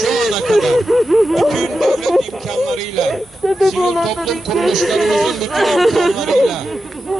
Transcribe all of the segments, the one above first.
şu ana kadar. Bütün devlet imkanlarıyla, sivil toplum kuruluşlarımızın bütün imkanlarıyla,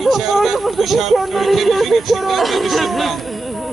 içeride dışarı, ülkemizin içinden ve dışından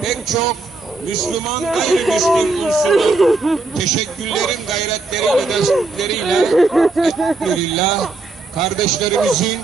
pek çok Müslüman gayrimüslim unsurun teşekkürlerin gayretleriyle, destekleriyle elhamdülillah kardeşlerimizin,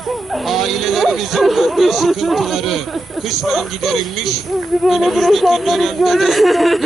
ailelerimizin maddi sıkıntıları kısmen giderilmiş. Önümüzdeki dönemde de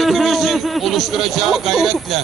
hepimizin oluşturacağı gayretle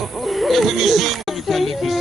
hepimizin mükellefiz.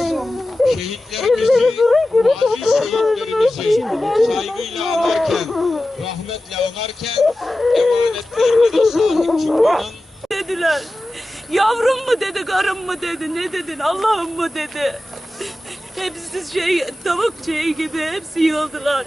Şehitlerimizi, aziz şehitlerimizi saygıyla anarken, rahmetle anarken emanetlerine de sahip çıkmanın dediler. Yavrum mu dedi, karım mı dedi, ne dedin, Allah'ım mı dedi. Hepsi şey, tavuk şeyi gibi hepsi yığıldılar.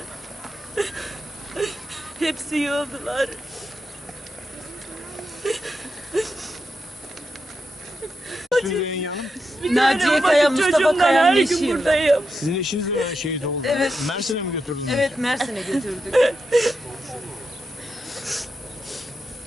hepsi yığıldılar. Söyleyin ya. Bir Naciye tane Kaya, ufacık Mustafa çocuğumdan Kaya'nın her gün buradayım. Sizin eşiniz de şehit oldu. Evet. Mersin'e mi götürdünüz? Evet Mersin'e götürdük.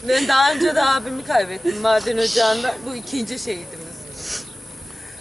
ben daha önce de abimi kaybettim maden ocağında. Bu ikinci şehidimiz.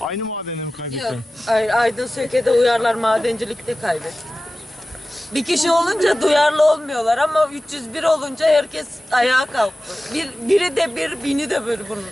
Aynı madeni mi Yok. kaybettin? Ay- Aydın Söke'de uyarlar madencilikte kaybettim. Bir kişi olunca duyarlı olmuyorlar ama 301 olunca herkes ayağa kalktı. Bir, biri de bir, bini de bir bunun.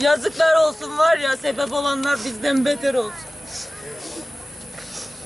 Yazıklar olsun var ya sebep olanlar bizden beter olsun.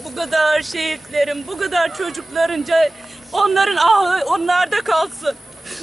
Bu kadar şehitlerin, bu kadar çocuklarınca onların ahı onlarda kalsın.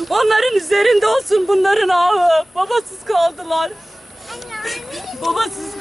Onların üzerinde olsun bunların ahı. Babasız kaldılar.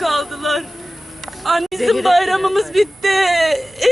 Kaldılar. Annemizin bayramımız bitti.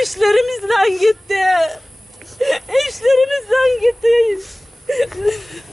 Eşlerimizle gitti. Eşlerimizle gitti.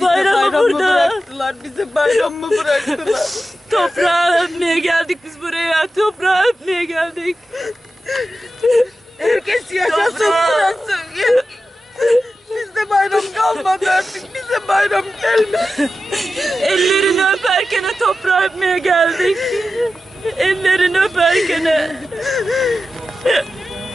Bayramı burada. bıraktılar, bize bayramı bıraktılar. Toprağı öpmeye geldik biz buraya. Toprağı öpmeye geldik. Herkes yaşasın bıraksın. Bizde bayram kalmadı artık, bize bayram gelmedi. Ellerini öperken toprağı öpmeye geldik. Ellerini öperken.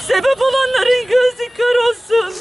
Sebep olanların gözü kör olsun.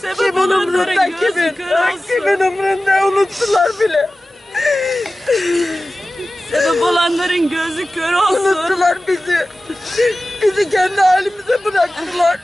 Sebep Kimin olanların gözü kimin? kör olsun. Kimin umrunda unuttular bile. Sebep olanların gözü kör olsun. Unuttular bizi. Bizi kendi halimize bıraktılar.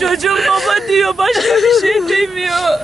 Çocuğum baba diyor başka bir şey demiyor.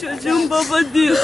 Çocuğum baba diyor.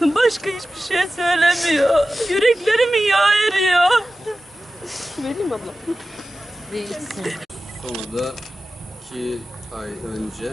Başka hiçbir şey söylemiyor. Yüreklerimin yağı eriyor. Sonunda iki ay önce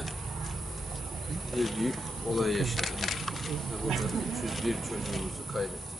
bir büyük olay yaşadık. Ve burada 301 çocuğumuzu kaybettik.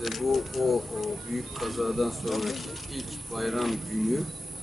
Ve bu o, o büyük kazadan sonraki ilk bayram günü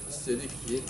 istedik ki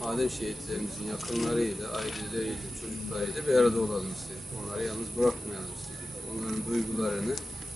maden şehitlerimizin yakınlarıyla, aileleriyle, çocuklarıyla bir arada olalım istedik. Onları yalnız bırakmayalım istedik. Onların duygularını,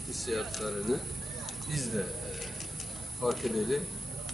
hissiyatlarını biz de e, fark edelim,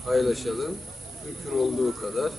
paylaşalım. Mümkün olduğu kadar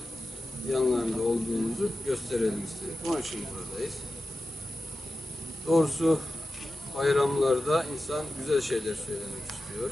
yanlarında olduğumuzu gösterelim istedik. Onun için buradayız. Doğrusu bayramlarda insan güzel şeyler söylemek istiyor.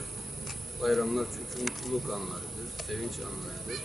Bayramlar çünkü mutluluk anlarıdır, sevinç anlarıdır.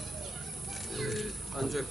Ee, ancak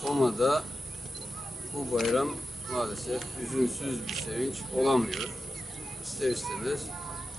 Soma'da bu bayram maalesef üzünsüz bir sevinç olamıyor. İster istemez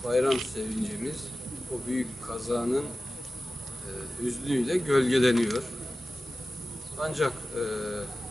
bayram sevincimiz o büyük kazanın e, hüznüyle gölgeleniyor. Ancak e,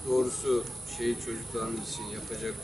doğrusu şehit çocuklarımız için yapacak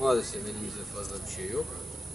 maalesef elimizde fazla bir şey yok.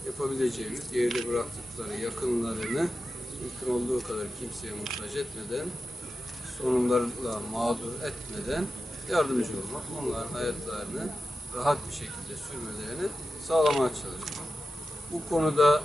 Yapabileceğimiz geride bıraktıkları yakınlarını mümkün olduğu kadar kimseye muhtaç etmeden, sorunlarla mağdur etmeden yardımcı olmak, onların hayatlarını rahat bir şekilde sürmelerini sağlamaya çalışmak. Bu konuda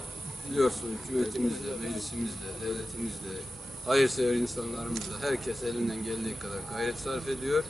biliyorsun hükümetimizle, meclisimizle, devletimizle, hayırsever insanlarımızla herkes elinden geldiği kadar gayret sarf ediyor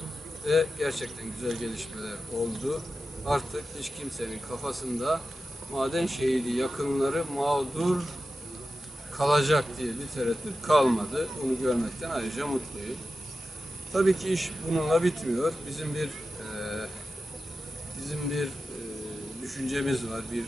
ve gerçekten güzel gelişmeler oldu. Artık hiç kimsenin kafasında maden şehidi yakınları mağdur kalacak diye bir tereddüt kalmadı. Bunu görmekten ayrıca mutluyum. Tabii ki iş bununla bitmiyor. Bizim bir eee, bizim bir eee, düşüncemiz var, bir eee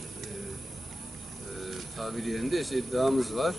e, tabiri yerindeyse iddiamız var.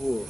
Bu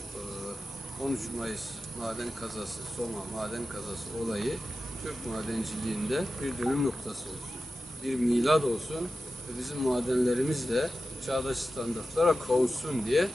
e, 13 Mayıs maden kazası, Soma maden kazası olayı Türk madenciliğinde bir dönüm noktası olsun. Bir milat olsun ve bizim madenlerimiz de çağdaş standartlara kavuşsun diye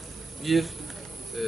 bir e,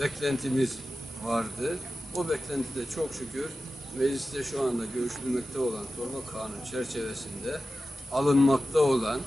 beklentimiz vardı. O beklenti de çok şükür mecliste şu anda görüşülmekte olan torba kanun çerçevesinde alınmakta olan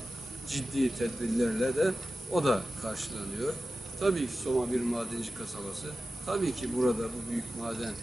ciddi tedbirlerle de o da karşılanıyor. Tabii ki Soma bir madenci kasabası. Tabii ki burada bu büyük maden,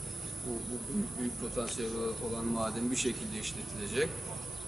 bu, bu büyük, büyük potansiyel olan maden bir şekilde işletilecek.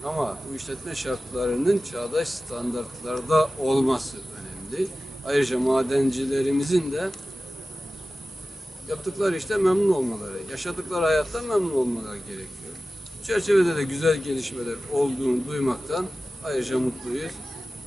Ama bu işletme şartlarının çağdaş standartlarda olması önemli. Ayrıca madencilerimizin de yaptıkları işte memnun olmaları, yaşadıkları hayatta memnun olmaları gerekiyor. Bu çerçevede de güzel gelişmeler olduğunu duymaktan ayrıca mutluyuz.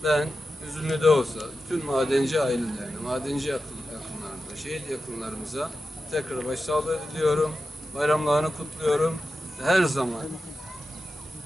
Ben üzünlü de olsa tüm madenci ailelerine, madenci yakın, yakınlarımıza, şehit yakınlarımıza tekrar başsağlığı diliyorum. Bayramlarını kutluyorum. Her zaman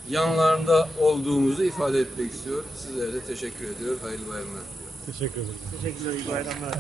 yanlarında olduğumuzu ifade etmek istiyor. Sizlere de teşekkür ediyor. Hayırlı bayramlar diliyorum. Teşekkür ederim. Teşekkürler, iyi bayramlar.